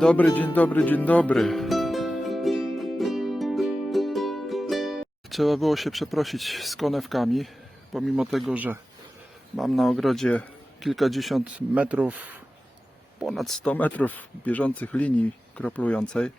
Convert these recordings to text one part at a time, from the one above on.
Dobry, dzień dobry, dzień dobry. Trzeba było się przeprosić z konewkami, pomimo tego, że mam na ogrodzie kilkadziesiąt metrów, ponad 100 metrów bieżących linii kroplującej,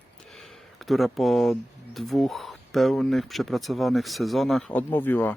która po dwóch pełnych, przepracowanych sezonach odmówiła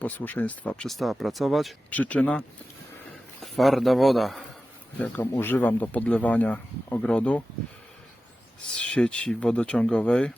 posłuszeństwa, przestała pracować. Przyczyna twarda woda, jaką używam do podlewania ogrodu z sieci wodociągowej.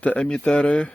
Te emitery,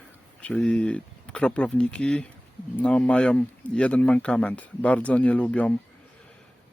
czyli kroplownniki, no, mają jeden mankament. Bardzo nie lubią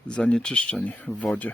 zanieczyszczeń w wodzie.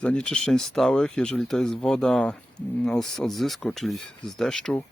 Zanieczyszczeń stałych, jeżeli to jest woda no, z odzysku, czyli z deszczu,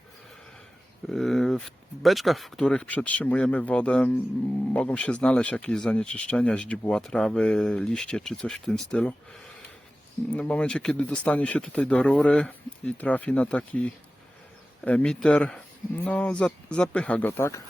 w beczkach, w których przetrzymujemy wodę, mogą się znaleźć jakieś zanieczyszczenia, źdźbła trawy, liście czy coś w tym stylu. W momencie, kiedy dostanie się tutaj do rury i trafi na taki emiter, no za- zapycha go, tak?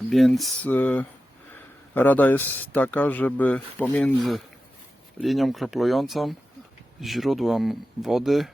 Więc y, rada jest taka, żeby pomiędzy linią kroplującą, źródłem wody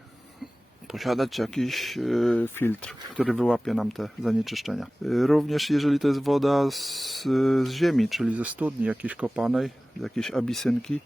posiadać jakiś y, filtr, który wyłapie nam te zanieczyszczenia. Y, Również jeżeli to jest woda z, z ziemi, czyli ze studni jakiejś kopanej, z jakiejś abisynki,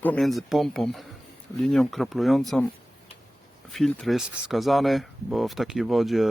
pomiędzy pompą, linią kroplującą filtr jest wskazany, bo w takiej wodzie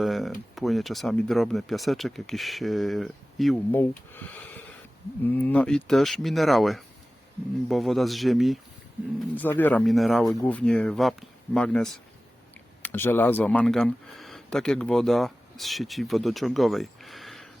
płynie czasami drobny piaseczek, jakiś y, ił, muł, no i też minerały, bo woda z ziemi zawiera minerały, głównie wapń, magnez, żelazo, mangan, tak jak woda z sieci wodociągowej.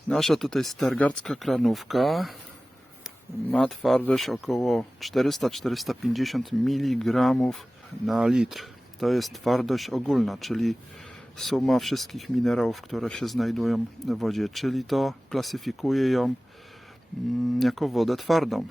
Nasza tutaj stargardzka kranówka ma twardość około 400-450 mg na litr. To jest twardość ogólna, czyli suma wszystkich minerałów, które się znajdują w wodzie, czyli to klasyfikuje ją mm, jako wodę twardą.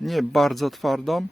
Nie bardzo twardą,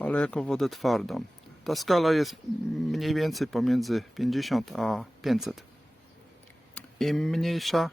ale jako wodę twardą. Ta skala jest mniej więcej pomiędzy 50 a 500. Im mniejsza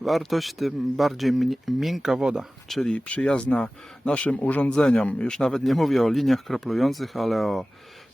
wartość, tym bardziej miękka woda, czyli przyjazna naszym urządzeniom. Już nawet nie mówię o liniach kroplujących, ale o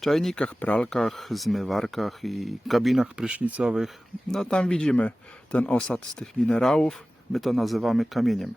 czajnikach, pralkach, zmywarkach i kabinach prysznicowych. No tam widzimy ten osad z tych minerałów. My to nazywamy kamieniem.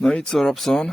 No i co Robson?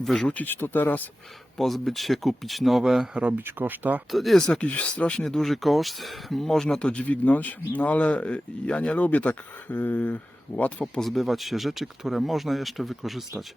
Wyrzucić to teraz, pozbyć się, kupić nowe, robić koszta. To nie jest jakiś strasznie duży koszt, można to dźwignąć, no ale y, ja nie lubię tak y, łatwo pozbywać się rzeczy, które można jeszcze wykorzystać.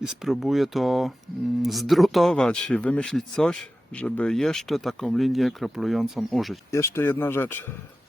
I spróbuję to mm, zdrutować, wymyślić coś, żeby jeszcze taką linię kroplującą użyć. Jeszcze jedna rzecz,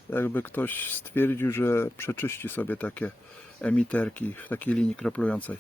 jakby ktoś stwierdził, że przeczyści sobie takie emiterki w takiej linii kroplującej.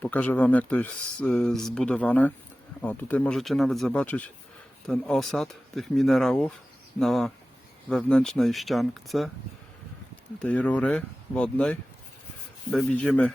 Pokażę Wam jak to jest y, zbudowane. O, tutaj możecie nawet zobaczyć ten osad tych minerałów na wewnętrznej ściance tej rury wodnej. My widzimy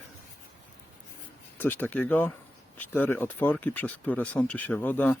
coś takiego. Cztery otworki, przez które sączy się woda.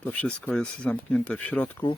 To wszystko jest zamknięte w środku.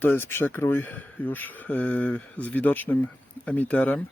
To jest przekrój już y, z widocznym emiterem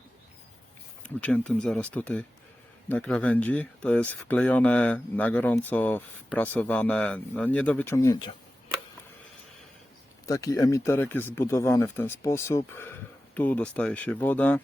uciętym zaraz tutaj na krawędzi. To jest wklejone na gorąco, wprasowane, no nie do wyciągnięcia. Taki emiterek jest zbudowany w ten sposób. Tu dostaje się woda.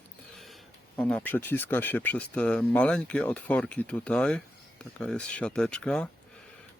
Ona przeciska się przez te maleńkie otworki tutaj. Taka jest siateczka.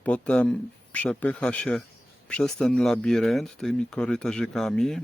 Potem przepycha się przez ten labirynt tymi korytarzykami.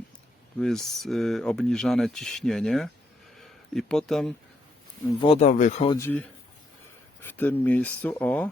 Tu jest y, obniżane ciśnienie. I potem woda wychodzi w tym miejscu, o,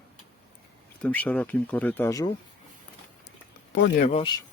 w tym szerokim korytarzu, ponieważ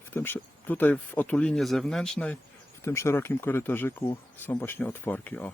w tym, tutaj w otulinie zewnętrznej, w tym szerokim korytarzyku są właśnie otworki, o.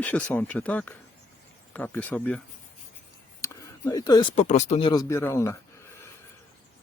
I się sączy, tak? Kapie sobie. No i to jest po prostu nierozbieralne.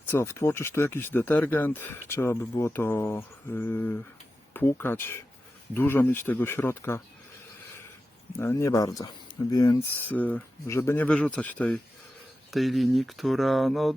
Co, wtłoczysz tu jakiś detergent, trzeba by było to yy, płukać, dużo mieć tego środka. Nie bardzo. Więc y, żeby nie wyrzucać tej, tej linii, która no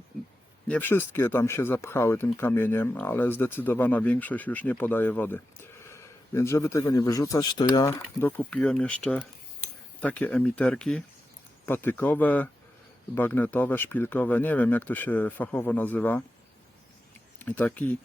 nie wszystkie tam się zapchały tym kamieniem, ale zdecydowana większość już nie podaje wody. Więc żeby tego nie wyrzucać, to ja dokupiłem jeszcze takie emiterki patykowe, bagnetowe, szpilkowe, nie wiem jak to się fachowo nazywa. I taki,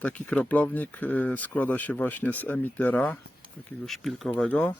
taki kroplownik y, składa się właśnie z emitera, takiego szpilkowego,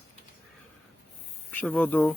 przewodu,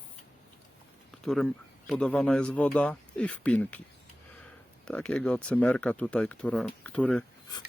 którym podawana jest woda i wpinki. Takiego cymerka tutaj, który w-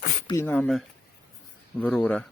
wpinamy w rurę.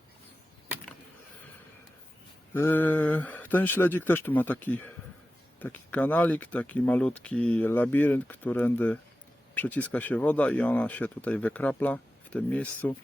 Yy, Ten śledzik też tu ma taki, taki kanalik, taki malutki labirynt, którędy przeciska się woda i ona się tutaj wykrapla w tym miejscu.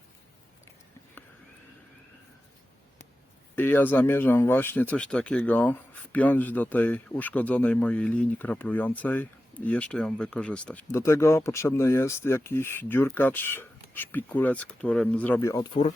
I ja zamierzam właśnie coś takiego wpiąć do tej uszkodzonej mojej linii kroplującej i jeszcze ją wykorzystać. Do tego potrzebny jest jakiś dziurkacz, szpikulec, którym zrobię otwór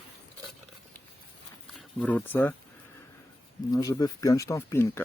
w rurce, no żeby wpiąć tą wpinkę.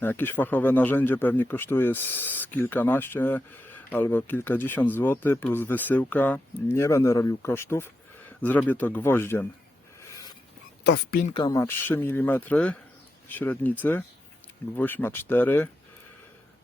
Jakieś fachowe narzędzie pewnie kosztuje z kilkanaście albo kilkadziesiąt złotych plus wysyłka. Nie będę robił kosztów. Zrobię to gwoździem. Ta wpinka ma 3 mm średnicy, gwóźdź ma 4.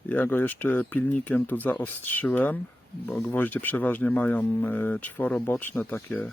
Ja go jeszcze pilnikiem tu zaostrzyłem, bo gwoździe przeważnie mają e, czworoboczne takie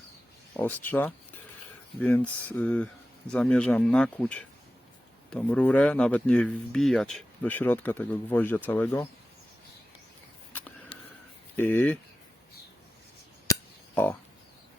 ostrza, więc y, zamierzam nakłuć tą rurę, nawet nie wbijać do środka tego gwoździa całego. I o,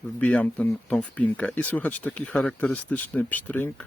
wbijam ten, tą wpinkę i słychać taki charakterystyczny psztrink.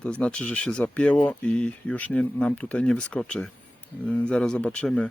To znaczy, że się zapięło i już nie, nam tutaj nie wyskoczy. Yy, Zaraz zobaczymy,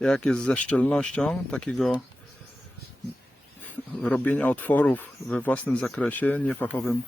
jak jest ze szczelnością takiego robienia otworów we własnym zakresie, niefachowym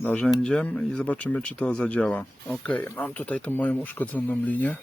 narzędziem i zobaczymy, czy to zadziała. Ok, mam tutaj tą moją uszkodzoną linię.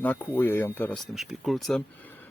Nakłuję ją teraz tym szpikulcem.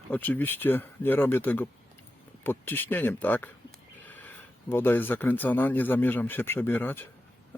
Oczywiście nie robię tego pod ciśnieniem, tak? Woda jest zakręcona, nie zamierzam się przebierać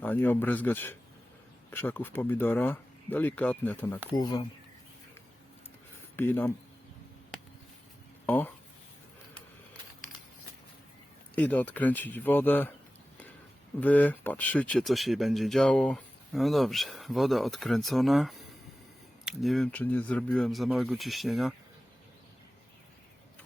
ani obryzgać krzaków pomidora. Delikatnie to nakłuwam. Wpinam. O, Idę odkręcić wodę. Wy patrzycie, co się będzie działo. No dobrze, woda odkręcona. Nie wiem, czy nie zrobiłem za małego ciśnienia.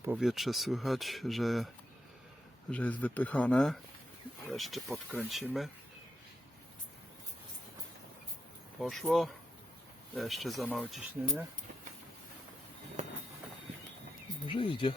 Powietrze słychać, że, że jest wypychane. Jeszcze podkręcimy. Poszło. Jeszcze za małe ciśnienie. Może idzie.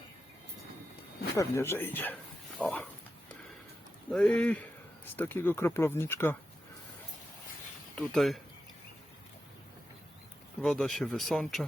Pewnie, że idzie. O. No i z takiego kroplowniczka tutaj woda się wysącza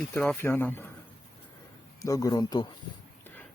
i trafia nam do gruntu.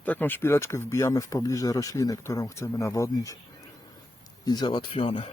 Taką szpileczkę wbijamy w pobliże rośliny, którą chcemy nawodnić i załatwione.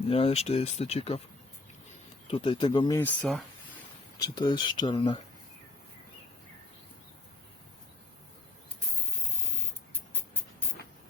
Ja jeszcze jestem ciekaw tutaj tego miejsca, czy to jest szczelne.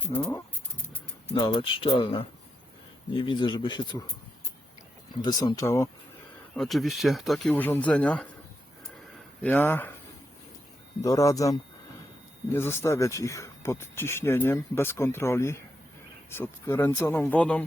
No, nawet szczelne. Nie widzę, żeby się tu wysączało. Oczywiście takie urządzenia ja doradzam nie zostawiać ich pod ciśnieniem, bez kontroli, z odkręconą wodą,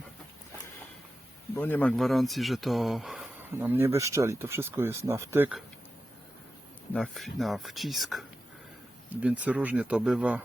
bo nie ma gwarancji, że to nam nie wyszczeli. To wszystko jest na wtyk, na, na wcisk, więc różnie to bywa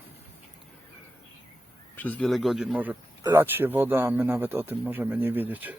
przez wiele godzin może lać się woda, a my nawet o tym możemy nie wiedzieć.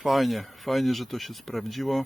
Fajnie, fajnie, że to się sprawdziło.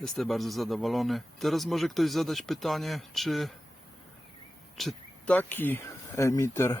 Jestem bardzo zadowolony. Teraz może ktoś zadać pytanie, czy, czy taki emiter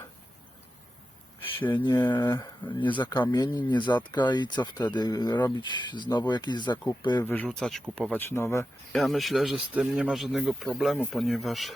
się nie, nie zakamieni, nie zatka i co wtedy? Robić znowu jakieś zakupy, wyrzucać, kupować nowe? Ja myślę, że z tym nie ma żadnego problemu, ponieważ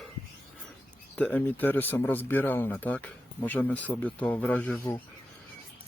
te emitery są rozbieralne, tak? Możemy sobie to w razie W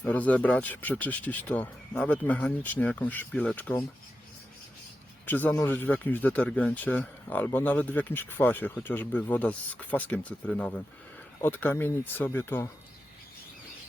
rozebrać, przeczyścić to nawet mechanicznie jakąś szpileczką, czy zanurzyć w jakimś detergencie, albo nawet w jakimś kwasie, chociażby woda z kwaskiem cytrynowym. Odkamienić sobie to,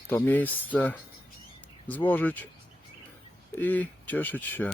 to miejsce, złożyć i cieszyć się,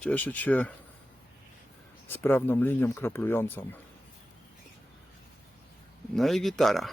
cieszyć się sprawną linią kroplującą. No i gitara.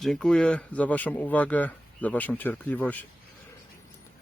Dziękuję za Waszą uwagę, za Waszą cierpliwość.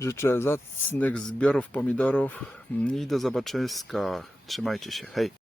Życzę zacnych zbiorów pomidorów i do zobaczyska. Trzymajcie się. Hej!